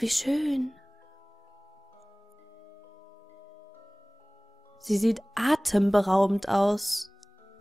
wie schön. Sie sieht atemberaubend aus.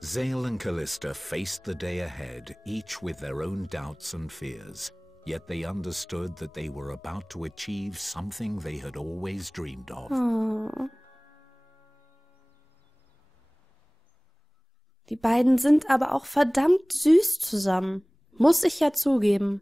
Zale and Callista faced the day ahead, each with their own doubts and fears. Yet they understood that they were about to achieve something they had always dreamed of. Oh. Die beiden sind aber auch verdammt süß zusammen. Muss ich ja zugeben.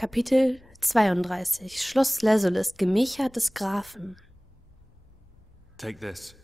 Kapitel 32 Schloss Lesolist Gemächer des Grafen Take this.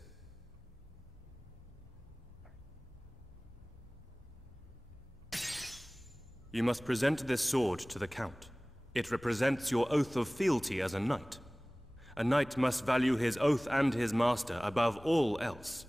You must present this sword to the Count. It represents your oath of fealty as a knight. A knight must value his oath and his master above all else.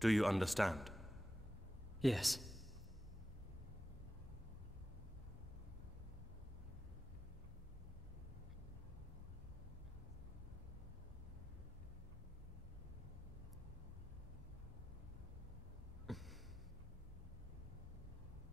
Do you understand? Yes.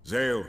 Zale,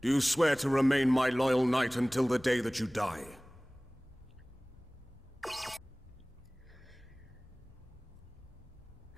do you swear to remain my loyal knight until the day that you die?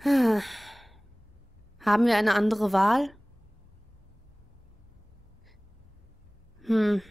Haben wir eine andere Wahl? Hm.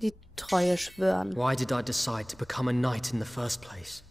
Die Treue schwören. Why did I decide to become a knight in the first place?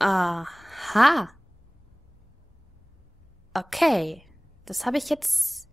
Aha. Okay. Das habe ich jetzt.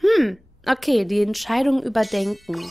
Hm. Okay, die Entscheidung überdenken.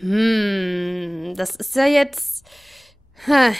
Hm, das ist ja jetzt. Hm.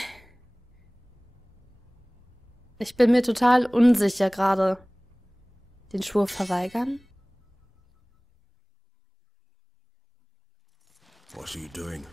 Ich bin mir total unsicher gerade. Den Schwur verweigern? What are you doing?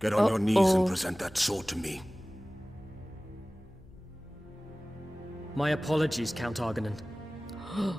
Get on Oh, your knees oh. and present that sword to me. My apologies, Count Argonan.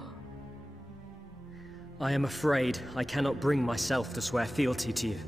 I am afraid I cannot bring myself to swear fealty to you.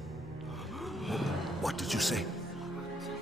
What did you say?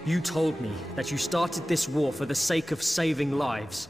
You told me that you started this war for the sake of saving lives.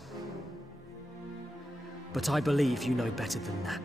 But I believe you know better than that.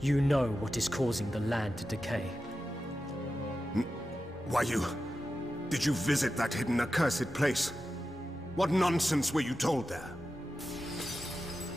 You know what is causing the land to decay. Why you... Did you visit that hidden accursed place? What nonsense were you told there?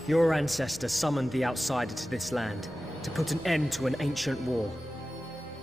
Your ancestor summoned the outsider to this land to put an end to an ancient war.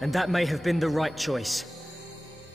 And that may have been the right choice.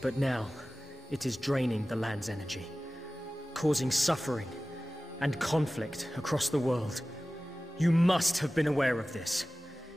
But now, it is draining the land's energy, causing suffering and conflict across the world. You must have been aware of this.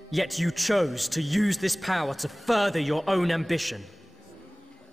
Yet you chose to use this power to further your own ambition.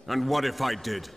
And what if I did?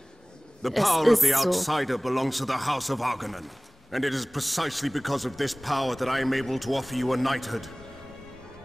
The power of ist the so. outsider belongs to the House of Argonan. And it is precisely because of this power that I am able to offer you a knighthood.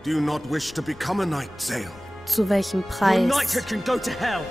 Do you not wish to become a knight, Zale? Zu welchem Your Preis? knighthood can go to hell!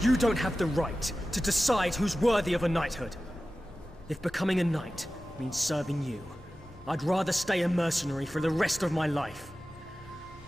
You don't have the right to decide who's worthy of a knighthood. If becoming a knight means serving you, I'd rather stay a mercenary for the rest of my life.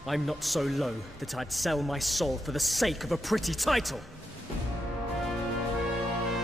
I'm not so low that I'd sell my soul for the sake of a pretty title.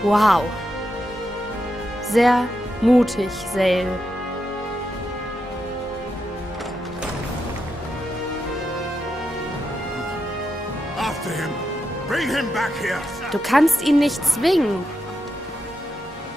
Wow. Sehr mutig, Sale. After him! Bring him back here! Du kannst ihn nicht zwingen.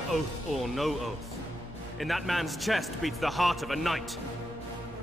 Oath or no oath. In that man's chest beats the heart of a knight.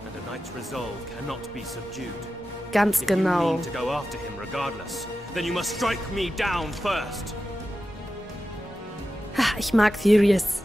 And a knight's resolve cannot be subdued. Ganz If you genau. mean to go after him regardless, then you must strike me down first. Ich mag Furious.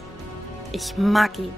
Ich mag ihn.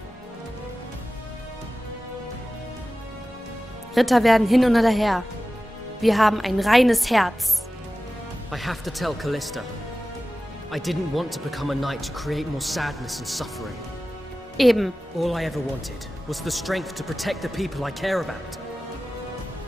Ritter werden hin und her. Wir haben ein reines Herz. I have to tell Callista. I didn't want to become a knight to create more sadness and suffering. Eben. All I ever wanted was the strength to protect the people I care about.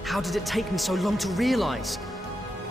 How did it take me so long to realize?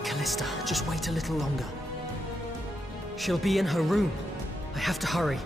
Callista, just wait a little longer. She'll be in her room. I have to hurry.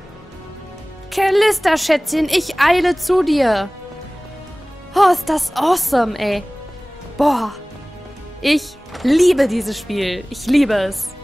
Callista, Schätzchen, ich eile zu dir. Oh, ist das awesome, ey. Boah. Ich liebe dieses Spiel. Ich liebe es.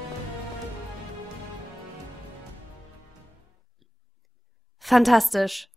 Fantastisch.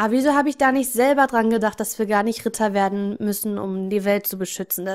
Aber wieso habe ich da nicht selber dran gedacht, dass wir gar nicht Ritter werden müssen, um die Welt zu beschützen?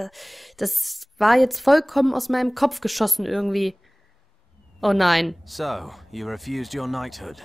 Das war jetzt vollkommen aus meinem Kopf geschossen irgendwie. Oh nein. So, you refused your knighthood.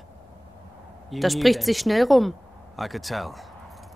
You Das spricht sich schnell rum. I could tell.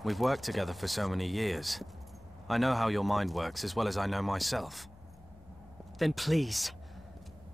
We've worked together for so many years. I know how your mind works as well as I know myself. Then please,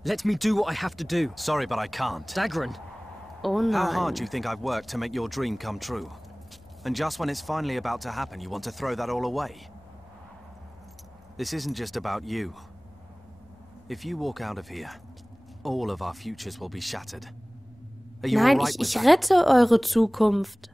let me do what I have to do. Sorry, but I can't. Dagran, Oh How hard do you think I've worked to make your dream come true? And just when it's finally about to happen, you want to throw that all away? This isn't just about you. If you walk out of here, all of our futures will be shattered. Are you Nein, alright ich, with ich that? rette eure Zukunft.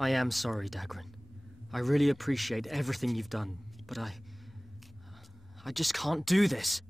I am sorry, Dagrin. I really appreciate everything you've done, but I... I just can't do this.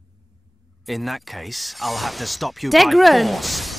In that case, I'll have to stop you Dagran! by force.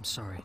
I'm sorry.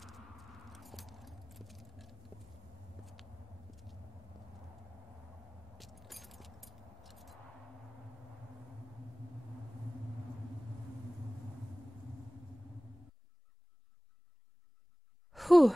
Puh.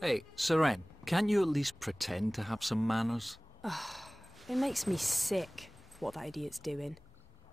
Hey, Seren, can't you at least pretend to have some manners? Ah, it makes me sick what that idiot's doing.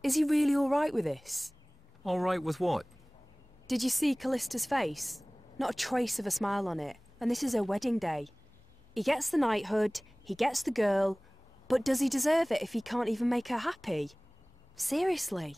Is he really all right with this? All right with what? Did you see Callista's face? Not a trace of a smile on it. And this is her wedding day. He gets the knighthood, he gets the girl, but does he deserve it if he can't even make her happy? Seriously.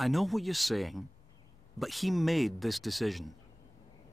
I know what you're saying, but he made this decision.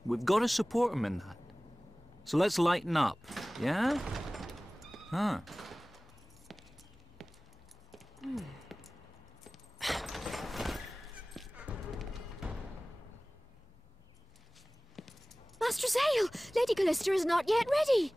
We've got to support him in that. So let's lighten up, yeah? Huh. Hmm. Master Zale! Lady Callista is not yet ready!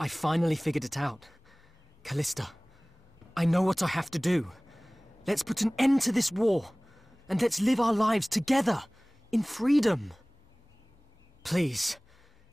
I finally figured it out. Callista, I know what I have to do. Let's put an end to this war, and let's live our lives together, in freedom. Please,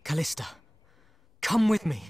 Callista, come with me.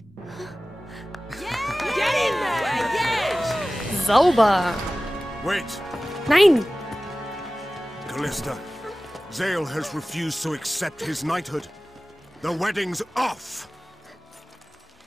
Get in there! Yes! Sauber. Wait, Nein. Callista. Zale has refused to accept his knighthood. The wedding's off!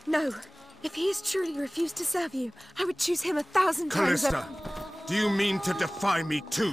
No. If he has truly refused to serve you, I would choose him a thousand times Callista, do you mean to defy me too?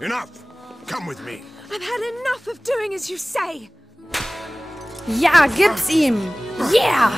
Enough! Come with me. I've had enough of doing as you say! Ja, gib's ihm. Yeah.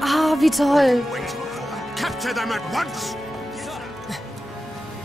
Ah, wie toll. Capture them at once!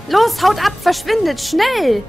Los, haut ab, verschwindet, schnell.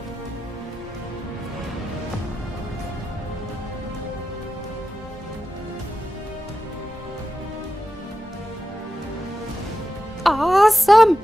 Awesome.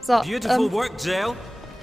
So, Beautiful ähm, work, Zale.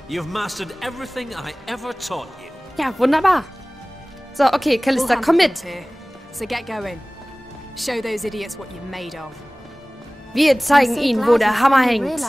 You've mastered everything I ever taught you. ja, wunderbar. So, okay, All Callista, komm mit. So get going. Show those idiots what you're made of. Wir zeigen ihnen, wo der Hammer hängt.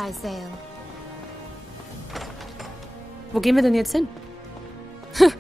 Wo gehen wir denn jetzt hin?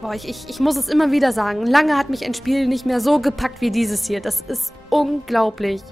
Boah, ich, ich, ich muss es immer wieder sagen. Lange hat mich ein Spiel nicht mehr so gepackt wie dieses hier. Das ist unglaublich.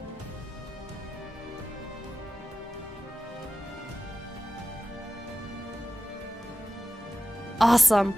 Awesome.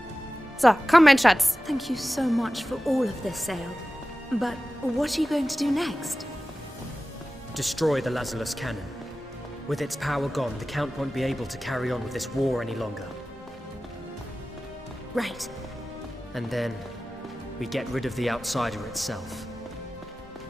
So, komm, mein Schatz. Thank you so much for all of this, Zale. But what are you going to do next? Destroy the Lazarus cannon. With its power gone, the Count won't be able to carry on with this war any longer. Right. And then, we get rid of the outsider itself.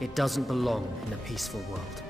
It doesn't belong in a peaceful world.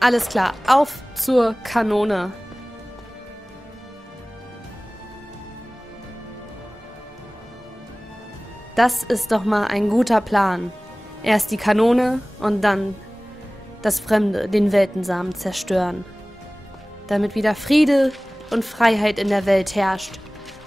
Alles klar, auf zur Kanone. Das ist doch mal ein guter Plan. Erst die Kanone und dann das Fremde, den Weltensamen zerstören. Damit wieder Friede und Freiheit in der Welt herrscht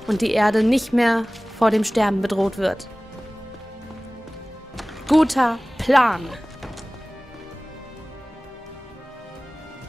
und die Erde nicht mehr vor dem Sterben bedroht wird. Guter Plan.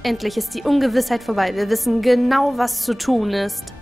Endlich ist die Ungewissheit vorbei. Wir wissen genau, was zu tun ist.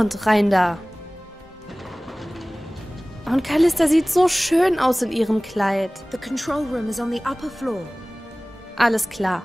Und rein da. Und Callista sieht so schön aus in ihrem Kleid. The control room is on the upper floor. Alles klar.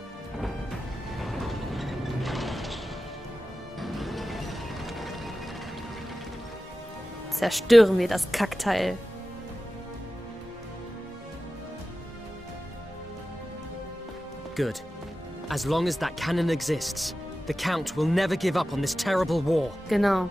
Zerstören wir das Kackteil. Good. As long as that cannon exists, the Count will never give up on this terrible war. Genau.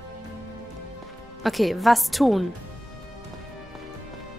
Okay, was tun?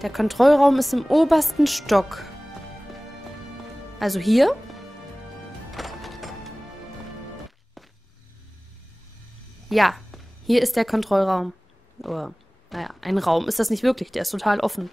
Der Kontrollraum ist im obersten Stock. Also hier? Ja, hier ist der Kontrollraum. Oder, naja, ein Raum ist das nicht wirklich. Der ist total offen.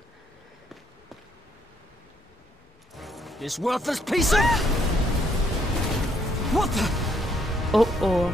This worthless piece of... What the... Oh oh.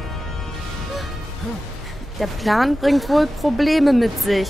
Der Plan bringt wohl Probleme mit sich.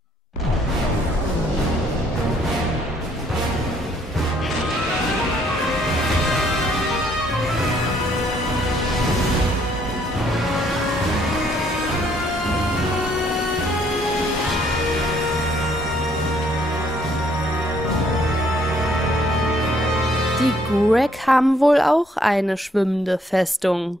Haben wohl auch eine schwimmende Festung.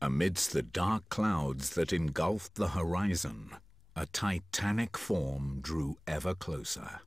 Amidst the dark clouds that engulfed the horizon, a titanic form drew ever closer.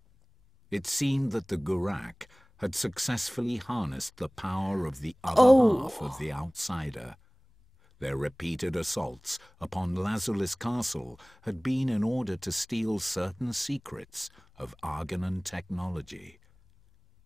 It seemed that the Gurak had successfully harnessed the power of the other Oh. half of the outsider. Their repeated assaults upon Lazulus Castle had been in order to steal certain secrets of Argonan technology.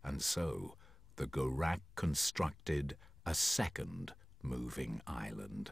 And so, the Gurak constructed a second moving island.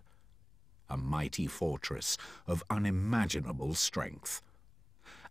A mighty fortress of unimaginable strength.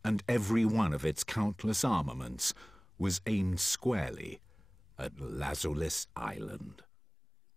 And every one of its countless armaments was aimed squarely at Lazulus Island.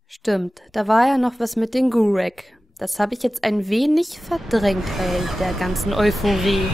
Stimmt, da war ja noch was mit den Gurek. Das habe ich jetzt ein wenig verdrängt bei der ganzen Euphorie.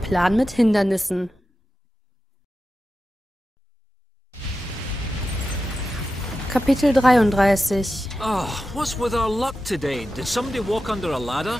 Plan mit Hindernissen. Kapitel 33 Oh, ah, what's with our luck today? Did somebody walk under a ladder?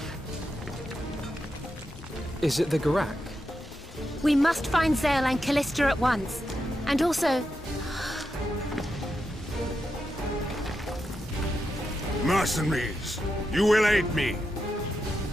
Is it the Garak? We must find Zale and Callista at once. And also, Mercenaries, you will aid me.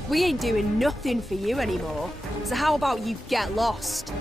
We ain't doing nothing for you anymore. So how about you get lost?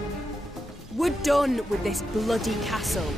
We're done with this bloody castle.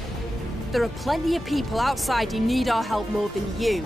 There are plenty of people outside who need our help more than you.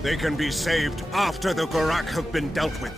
They can be saved after the Gorak have been dealt with.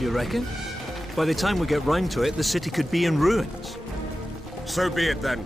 You reckon? By the time we get round to it, the city could be in ruins. So be it then.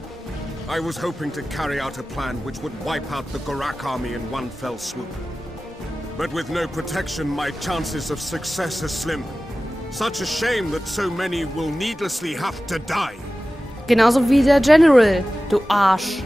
I was hoping to carry out a plan which would wipe out the Gorak army in one fell swoop. But with no protection, my chances of success are slim. Such a shame that so many will needlessly have to die. Genauso wie der General, du Arsch.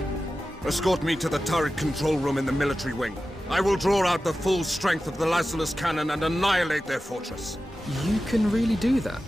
Escort me to the turret control room in the military wing. I will draw out the full strength of the Lazarus cannon and annihilate their fortress. You can really do that?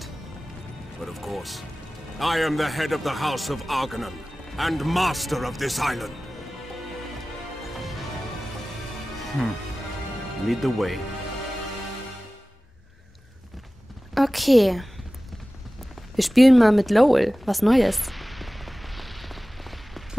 But of course, I am the head of the House of Argonon, and master of this island. Lead the way. Okay. Wir spielen mal mit Lowell. Was Neues.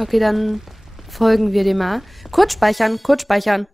Okay, dann folgen wir dem mal. Kurz speichern, kurz speichern.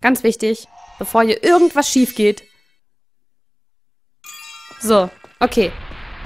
Ganz wichtig, bevor hier irgendwas schief geht. So, okay.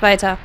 Weiter.